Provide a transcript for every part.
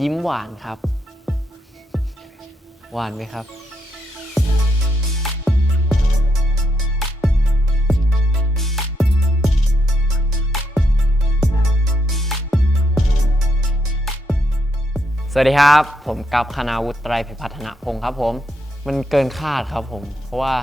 ยิ้มหวานครับ หวานไหมครับ สวัสดีครับ ผมกับคณาวุฒิไตรพิพัฒนพงศ์ครับผม มันเกินคาดครับผม เพราะว่า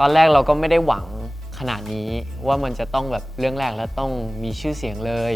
ตอนแรกเราก็ไม่ได้หวังขนาดนี้ว่ามันจะต้องแบบเรื่องแรกแล้วต้องมีชื่อเสียงเลย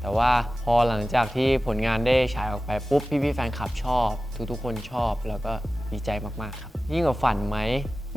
แต่ว่าพอหลังจากที่ผลงานได้ฉายออกไปปุ๊บพี่ๆแฟนคลับชอบ ทุกๆคนชอบแล้วก็ดีใจมากๆครับ ยิ่งกว่าฝันไหม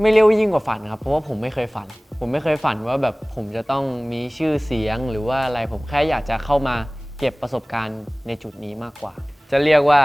ไม่เรียกว่ายิ่งกว่าฝันครับ เพราะว่าผมไม่เคยฝัน ผมไม่เคยฝันว่าแบบผมจะต้องมีชื่อเสียงหรือว่าอะไรผมแค่อยากจะเข้ามาเก็บประสบการณ์ในจุดนี้มากกว่า จะเรียกว่า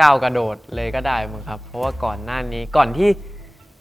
ก้าวกระโดดเลยก็ได้มั้งครับ เพราะว่าก่อนหน้านี้ก่อนที่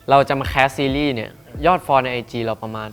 เราจะมาแคสซีรีส์เนี่ยยอดฟอลใน IG เราประมาณ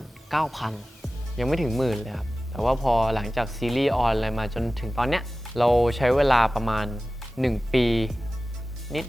9,000 ยังไม่ถึงหมื่นเลยครับ แต่ว่าพอหลังจากซีรีส์ออนอะไรมาจนถึงตอนเนี้ยเราใช้เวลาประมาณ 1 ปี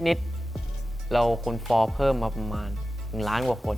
นิดๆเราคนฟอลเพิ่มมาประมาณ 1 ล้านกว่าคน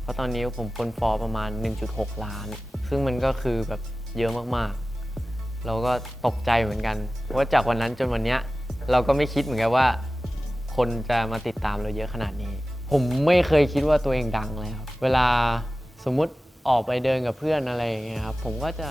เพราะตอนนี้ผมคนฟอลประมาณ 1.6 ล้าน ซึ่งมันก็คือแบบเยอะมากๆ เราก็ตกใจเหมือนกันว่าจากวันนั้นจนวันเนี้ยเราก็ไม่คิดเหมือนกันว่า คนจะมาติดตามเราเยอะขนาดนี้ ผมไม่เคยคิดว่าตัวเองดังเลยครับเวลาสมมุติ ออกไปเดินกับเพื่อนอะไรอย่างเงี้ยครับผมก็จะ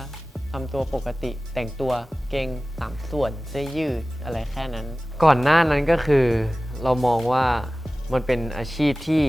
ทำตัวปกติแต่งตัวเกงสามส่วนเสื้อยืดอะไรแค่นั้น ก่อนหน้านั้นก็คือเรามองว่ามันเป็นอาชีพที่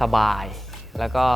สบาย แล้วก็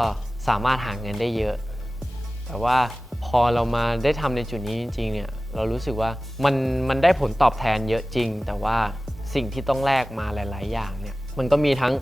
สามารถหาเงินได้เยอะ แต่ว่าพอเรามาได้ทำในจุดนี้จริงๆเนี่ยเรารู้สึกว่ามันมันได้ผลตอบแทนเยอะจริง แต่ว่าสิ่งที่ต้องแลกมาหลาย ๆ อย่างเนี่ยมันก็มีทั้ง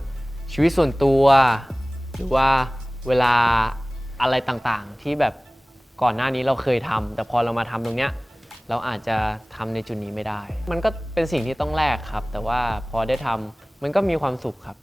ชีวิตส่วนตัว หรือว่าเวลา อะไรต่างๆ ที่แบบก่อนหน้านี้เราเคยทำแต่พอเรามาทำตรงเนี้ยเราอาจจะทำในจุดนี้ไม่ได้ มันก็เป็นสิ่งที่ต้องแลกครับ แต่ว่าพอได้ทำมันก็มีความสุขครับ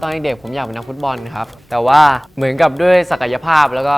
ตอนเด็กๆผมอยากเป็นนักฟุตบอลครับ แต่ว่าเหมือนกับด้วยศักยภาพแล้วก็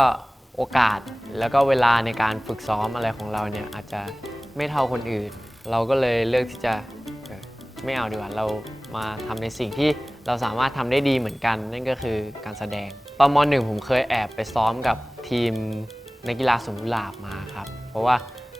โอกาส แล้วก็เวลาในการฝึกซ้อมอะไรของเราเนี่ยอาจจะไม่เท่าคนอื่น เราก็เลยเลือกที่จะเออไม่เอาดีกว่าเรามาทำในสิ่งที่ เราสามารถทำได้ดีเหมือนกัน นั่นก็คือการแสดงตอนมหนึ่งผมเคยแอบไปซ้อมกับทีมนักกีฬาสวนกุหลาบมาครับ เพราะว่า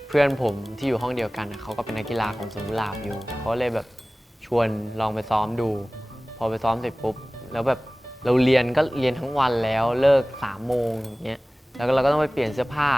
เพื่อนผมที่อยู่ห้องเดียวกันเขาก็เป็นนักกีฬาของสวนกุหลาบอยู่เขาเลยแบบชวนลองไปซ้อมดู พอไปซ้อมเสร็จปุ๊บแล้วแบบเราเรียนก็เรียนทั้งวันแล้วเลิก3ามโมงอย่างเงี้ยแล้วเราก็ต้องไปเปลี่ยนเสื้อผ้า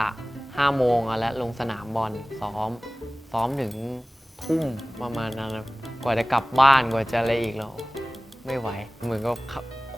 5้าโมงอะแล้วลงสนามบอลซ้อมซ้อมถึงทุ่มประมาณนั้นกว่าจะกลับบ้านกว่าจะอะไรอีกเรา ไม่ไหว เหมือนกับ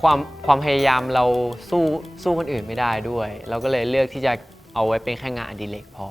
ความความพยายามเราสู้สู้คนอื่นไม่ได้ด้วย เราก็เลยเลือกที่จะเอาไว้เป็นแค่งานอดิเรกพอ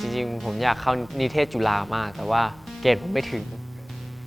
จริงๆ ผมอยากเข้านิเทศจุฬามาก แต่ว่าเกรดผมไม่ถึง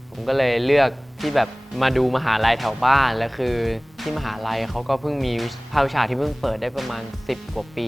ผมก็เลยเลือกที่แบบมาดูมหาลัยแถวบ้าน แล้วคือที่มหาลัยเขาก็เพิ่งมีภาควิชาที่เพิ่งเปิดได้ประมาณ 10 กว่าปี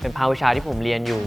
เป็นภาควิชาที่ผมเรียนอยู่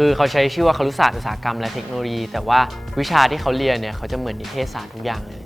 คือเขาใช้ชื่อว่าครุศาสตร์อุตสาหกรรมและเทคโนโลยี แต่ว่าวิชาที่เขาเรียนเนี่ยเขาจะเหมือนนิเทศศาสตร์ทุกอย่างเลย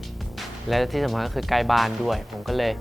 และที่สำคัญก็คือใกล้บ้านด้วย ผมก็เลย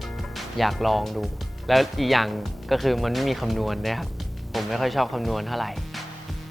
อยากลองดู แล้วอีกอย่างก็คือมันไม่มีคำนวณด้วยครับ ผมไม่ค่อยชอบคำนวณเท่าไหร่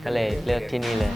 ก็เลยเลือกที่นี่เลย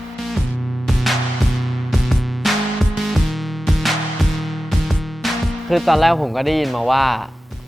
คือตอนแรกผมก็ได้ยินมาว่า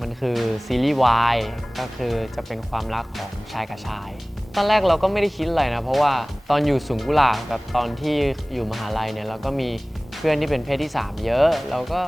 มันคือซีรีส์วายก็คือจะเป็นความรักของชายกับชาย ตอนแรกเราก็ไม่ได้คิดอะไรนะ เพราะว่าตอนอยู่สูงกุหลาบกับตอนที่อยู่มหาลัยเนี่ยเราก็มีเพื่อนที่เป็นเพศที่ 3 เยอะ เราก็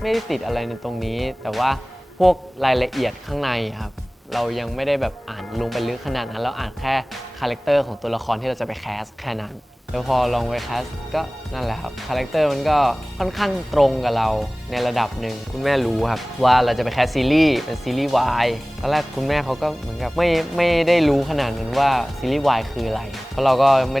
ไม่ได้ติดอะไรในตรงนี้ แต่ว่าพวกรายละเอียดข้างในครับ เรายังไม่ได้แบบอ่านลงไปลึกขนาดนั้นเราอ่านแค่คาแรคเตอร์ของตัวละครที่เราจะไปแคสแค่นั้น แล้วพอลองไปแคสก็นั่นแหละครับคาแรคเตอร์มันก็ค่อนข้างตรงกับเราในระดับหนึ่งคุณแม่รู้ครับ ว่าเราจะไปแคสซีรีส์เป็นซีรีส์วายตอนแรกคุณแม่เขาก็เหมือนกับไม่ไม่ได้รู้ขนาดนั้นว่าซีรีส์วายคืออะไร เพราะเราก็ไม่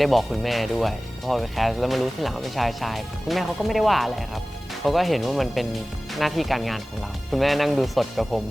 ได้บอกคุณแม่ด้วยพอไปแคสแล้วมารู้ทีหลังว่าเป็นชายชายคุณแม่เขาก็ไม่ได้ว่าอะไรครับเขาก็เห็นว่ามันเป็นหน้าที่การงานของเรา คุณแม่นั่งดูสดกับผม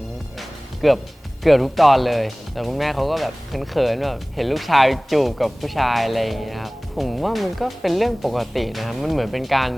เกือบ เกือบทุกตอนเลย แต่คุณแม่เขาก็แบบเขินๆแบบเห็นลูกชายจูบกับผู้ชายอะไรอย่างเงี้ยครับ ผมว่ามันก็เป็นเรื่องปกตินะครับ มันเหมือนเป็นการ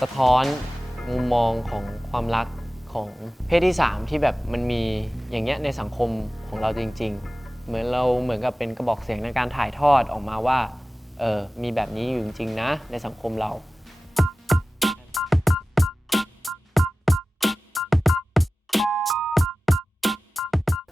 สะท้อนมุมมองของความรักของเพศที่ 3 ที่แบบมันมีอย่างเงี้ยในสังคมของเราจริง ๆ เหมือนเราเหมือนกับเป็นกระบอกเสียงในการถ่ายทอดออกมาว่าเออมีแบบนี้อยู่จริงๆนะในสังคมเรา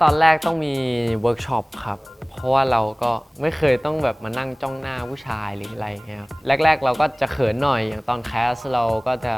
ตอนแรกต้องมีเวิร์กช็อปครับ เพราะว่าเราก็ไม่เคยต้องแบบมานั่งจ้องหน้าผู้ชายหรืออะไรเงี้ยครับแรก ๆ เราก็จะเขินหน่อยอย่างตอนแคสเราก็จะ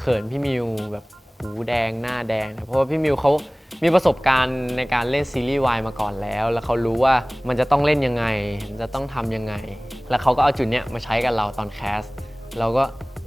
เขินพี่มิวแบบหูแดงหน้าแดงเพราะว่าพี่มิวเขามีประสบการณ์ในการเล่นซีรีส์วายมาก่อนแล้ว แล้วเขารู้ว่ามันจะต้องเล่นยังไง มันจะต้องทำยังไง แล้วเขาก็เอาจุดเนี้ยมาใช้กับเราตอนแคสเราก็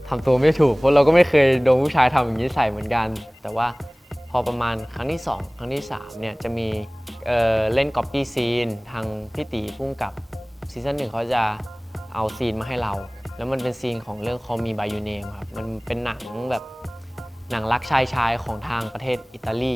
ทำตัวไม่ถูกเพราะเราก็ไม่เคยโดนผู้ชายทำอย่างนี้ใส่เหมือนกัน แต่ว่า พอประมาณครั้งที่ 2 ครั้งที่ 3 เนี่ยจะมีเเล่นก๊อปปี้ซีน ทางพี่ตีพุ่งกับซีซั่นหนึ่งเขาจะเอาซีนมาให้เรา แล้วมันเป็นซีนของเรื่อง Call Me By Your Name ครับ มันเป็นหนังแบบหนังรักชายชายของทางประเทศอิตาลี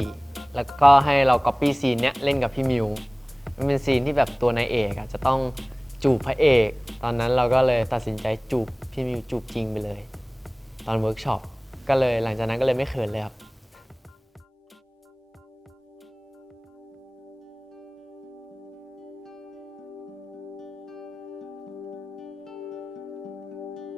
แล้วก็ให้เราก๊อปปี้ซีนเนี้ยเล่นกับพี่มิว มันเป็นซีนที่แบบตัวนายเอกอะจะต้องจูบพระเอก ตอนนั้นเราก็เลยตัดสินใจจูบพี่มิวจูบจริงไปเลย ตอนเวิร์กช็อป ก็เลยหลังจากนั้นก็เลยไม่เขินเลยครับ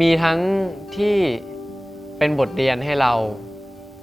มีทั้งที่เป็นบทเรียนให้เรา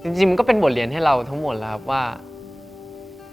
จริงๆมันก็เป็นบทเรียนให้เราทั้งหมดแล้วครับว่า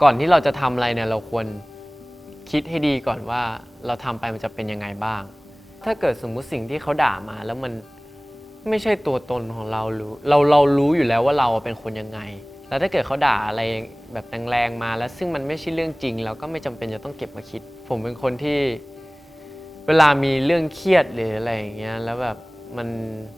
ก่อนที่เราจะทำอะไรเนี่ยเราควรคิดให้ดีก่อนว่าเราทำไปมันจะเป็นยังไงบ้าง ถ้าเกิดสมมุติสิ่งที่เขาด่ามาแล้วมันไม่ใช่ตัวตนของเรารู้เราเรารู้อยู่แล้วว่าเราเป็นคนยังไง แล้วถ้าเกิดเขาด่าอะไรแบบแรงๆมา แล้วซึ่งมันไม่ใช่เรื่องจริง เราก็ไม่จำเป็นจะต้องเก็บมาคิด ผมเป็นคนที่ เวลามีเรื่องเครียดหรืออะไรอย่างเงี้ยแล้วแบบ มัน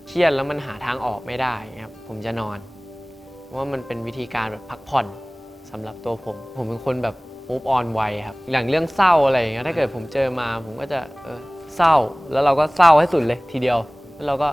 เครียดแล้วมันหาทางออกไม่ได้ครับผมจะนอนว่ามันเป็นวิธีการแบบพักผ่อนสำหรับตัวผม ผมเป็นคนแบบมูฟออนไวครับอย่างเรื่องเศร้าอะไรอย่างเงี้ยถ้าเกิดผมเจอมา ผมก็จะเออเศร้าแล้วเราก็เศร้าให้สุดเลยทีเดียว แล้วเราก็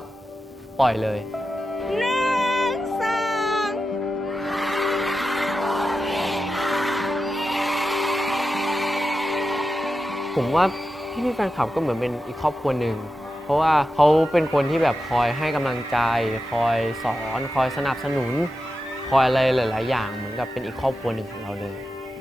ปล่อยเลยหนึ่งสองผมว่าพี่พี่แฟนคลับก็เหมือนเป็นอีกครอบครัวหนึ่ง เพราะว่าเขาเป็นคนที่แบบคอยให้กำลังใจ คอยสอน คอยสนับสนุน คอยอะไรหลาย ๆ อย่างเหมือนกับเป็นอีกครอบครัวหนึ่งของเราเลย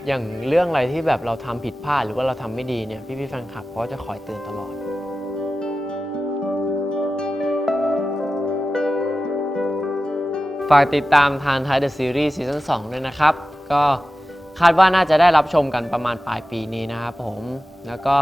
อย่างเรื่องอะไรที่แบบเราทำผิดพลาดหรือว่าเราทำไม่ดีเนี่ยพี่พี่ๆแฟนคลับเขาจะคอยเตือนตลอดฝากติดตามทานไทยเดอะซีรีส์ซีซั่น2ด้วยนะครับ ก็คาดว่าน่าจะได้รับชมกันประมาณปลายปีนี้นะครับผม แล้วก็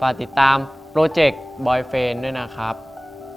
ฝากติดตาม โปรเจกต์บอยเฟนด้วยนะครับ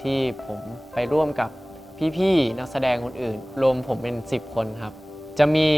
ที่ผมไปร่วมกับพี่ๆนักแสดงคนอื่น รวมผมเป็น 10 คนครับ จะมี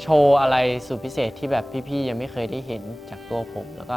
โชว์อะไรสุดพิเศษที่แบบพี่ๆยังไม่เคยได้เห็นจากตัวผม แล้วก็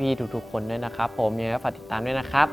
พี่ๆทุกๆคนด้วยนะครับ ผมยังไงก็ฝากติดตามด้วยนะครับ